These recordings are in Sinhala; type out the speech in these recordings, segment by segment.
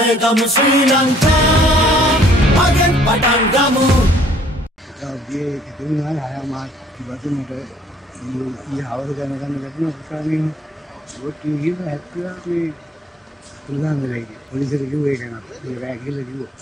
ජයගමු ශ්‍රී ලංකා. මගෙන් පටන් ගමු. ගේ තිබුණා හය මාත් ඉවතුනට ඊ හවස ගන්න ගන්න ගැටුණ උසාවියෙන් ඔට් ගිහින් හැප්පියා මේ පුලුවන් වෙලයි පොලිසියට කිව්වේ ඒක නත් මේ රෑ කියලා කිව්වා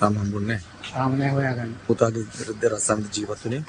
තාම හම්බුන්නේ තාම නෑ හොයාගන්න. පුතාගේ විරුද්ධ රස්සාව ජීවත් වුණේ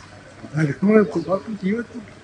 හරි කොහොමද කොහොමද ජීවත් වුනේ?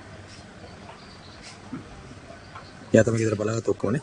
එයා තමයි ගෙදර බලාගත්ත ඔක්කොමනේ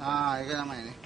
ආ ඒක තමයිනේ.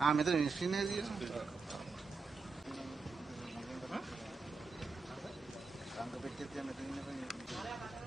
ආ මෙතන මිස්ට්‍රි නේ තියෙන්නේ. සංක පෙට්ටියක් තියන්න මෙතන ඉන්න කෙනෙක්.